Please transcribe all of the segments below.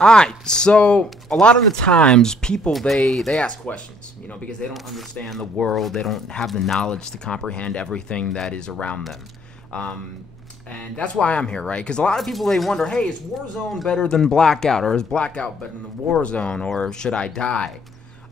All right, so a lot of the times people they they ask questions, you know, because they don't understand the world, they don't have the knowledge to comprehend everything that is around them. Um, and that's why I'm here, right? Because a lot of people they wonder, hey, is Warzone better than Blackout, or is Blackout better than Warzone, or should I die?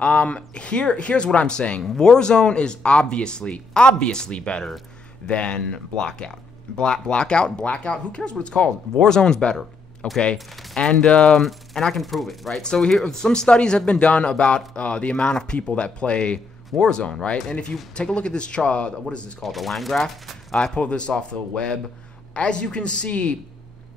Um, here, here's what I'm saying: Warzone is obviously, obviously better than Blackout. Black, Blackout, Blackout. Who cares what it's called? Warzone's better okay and um, and i can prove it right? So here some studies have been done about uh, the amount of people that play warzone right? And if you take a look at this chart what is this called? The line graph? I pulled this off the web. As you can see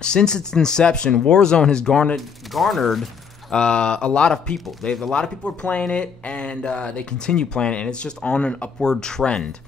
since its inception warzone has garnered garnered uh, a lot of people. They've a lot of people are playing it and uh, they continue playing it and it's just on an upward trend.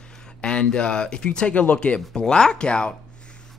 And uh, if you take a look at blackout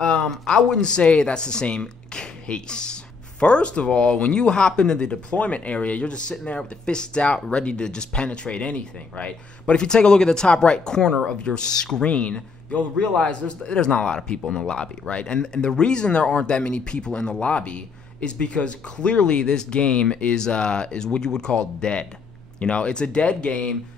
um, I wouldn't say that's the same case. First of all, when you hop into the deployment area, you're just sitting there with the fists out, ready to just penetrate anything, right? But if you take a look at the top right corner of your screen, you'll realize there's there's not a lot of people in the lobby, right? And and the reason there aren't that many people in the lobby is because clearly this game is uh is what you would call dead. You know, it's a dead game.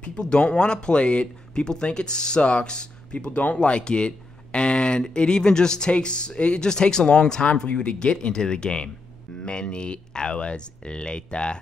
People don't want to play it. People think it sucks. People don't like it and it even just takes it just takes a long time for you to get into the game. Many hours later.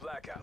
Blackout.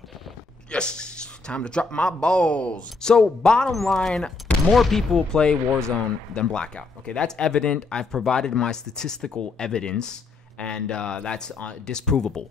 Yes, time to drop my balls. So, bottom line, more people play Warzone than Blackout. Okay, that's evident. I've provided my statistical evidence, and uh, that's uh, disprovable,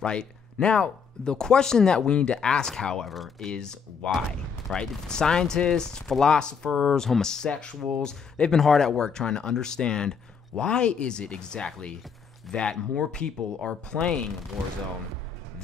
right? Now, the question that we need to ask, however, is why, right? Scientists, philosophers, homosexuals, they've been hard at work trying to understand why is it exactly that more people are playing Warzone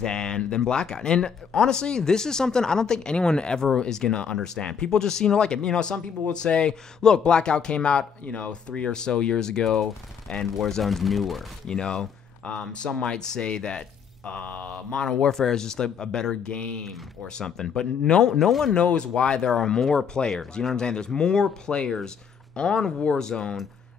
than than Blackout. And honestly, this is something I don't think anyone ever is gonna understand. People just seem to like it. You know, some people would say, "Look, Blackout came out, you know, three or so years ago, and Warzone's newer." You know, um, some might say that uh, Modern Warfare is just a, a, better game or something. But no, no one knows why there are more players. You know what I'm saying? There's more players on Warzone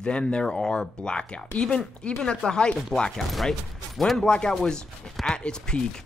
than there are Blackout. Even even at the height of Blackout, right? When Blackout was at its peak,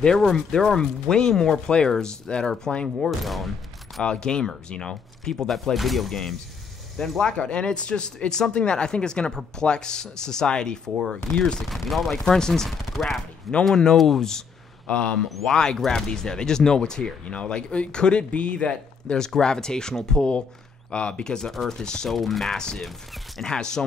there were there are way more players that are playing Warzone, uh, gamers. You know, people that play video games than Blackout. And it's just, it's something that I think is going to perplex society for years to come. You know, like for instance, gravity. No one knows um, why gravity's there. They just know it's here. You know, like uh, could it be that there's gravitational pull uh, because the Earth is so massive and has so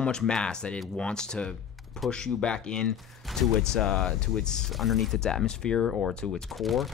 much mass that it wants to push you back in to its uh, to its underneath its atmosphere or to its core?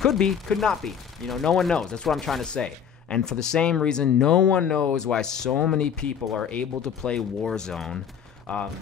Could be, could not be. You know, no one knows. That's what I'm trying to say. And for the same reason, no one knows why so many people are able to play Warzone um,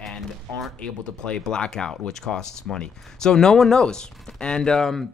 and aren't able to play Blackout, which costs money. So no one knows. And um,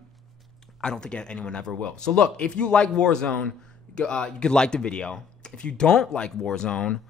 I don't think anyone ever will. So look, if you like Warzone, uh, you could like the video. If you don't like Warzone,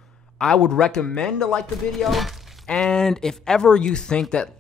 I would recommend to like the video. And if ever you think that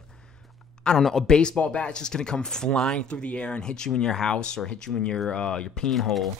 I don't know, a baseball bat is just gonna come flying through the air and hit you in your house or hit you in your uh, your peen hole,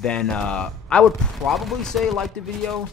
then uh, I would probably say like the video.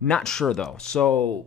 Not sure though. So,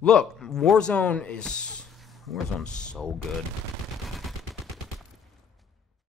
look, Warzone is Warzone's so good.